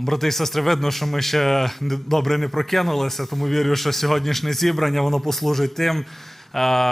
Брати і сестри, видно, що ми ще добре не прокинулися, тому вірю, що сьогоднішнє зібрання воно послужить тим,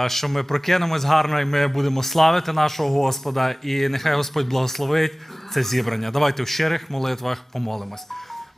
що ми прокинемось гарно і ми будемо славити нашого Господа. І нехай Господь благословить це зібрання. Давайте в щирих молитвах помолимось.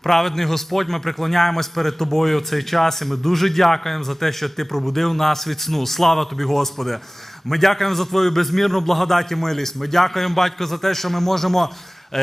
Праведний Господь, ми преклоняємось перед Тобою в цей час, і ми дуже дякуємо за те, що Ти пробудив нас від сну. Слава Тобі, Господи! Ми дякуємо за Твою безмірну благодать і милість. Ми дякуємо, Батько, за те, що ми можемо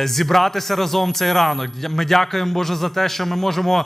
зібратися разом цей ранок. Ми дякуємо, Боже, за те, що ми можемо е,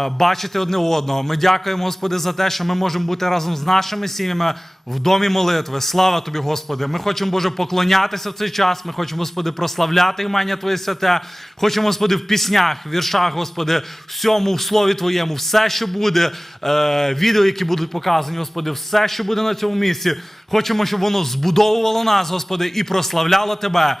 бачити одне одного. Ми дякуємо, Господи, за те, що ми можемо бути разом з нашими сім'ями в домі молитви. Слава Тобі, Господи! Ми хочемо, Боже, поклонятися в цей час. Ми хочемо, Господи, прославляти імення Твоє святе. Хочемо, Господи, в піснях, в віршах, Господи, всьому в слові Твоєму, все, що буде, е, відео, які будуть показані, Господи, все, що буде на цьому місці. Хочемо, щоб воно збудовувало нас, Господи, і прославляло Тебе.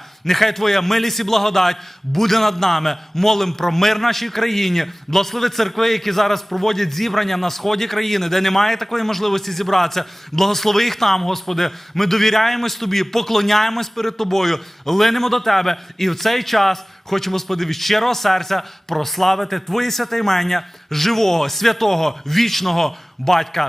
Нехай Твоя милість і благодать буде над нами. Молим про мир нашій країні. Благослови церкви, які зараз проводять зібрання на сході країни, де немає такої можливості зібратися. Благослови їх там, Господи. Ми довіряємось Тобі, поклоняємось перед Тобою, линемо до Тебе. І в цей час хочемо, Господи, від щирого серця прославити Твоє святе імення, живого, святого, вічного батька,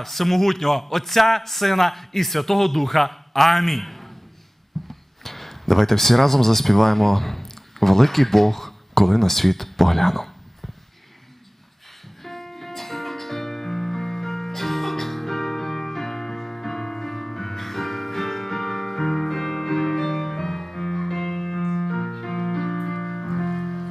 всемогутнього, Отця, Сина і Святого Духа. Амінь. Давайте всі разом заспіваємо Великий Бог, коли на світ погляну. Yeah.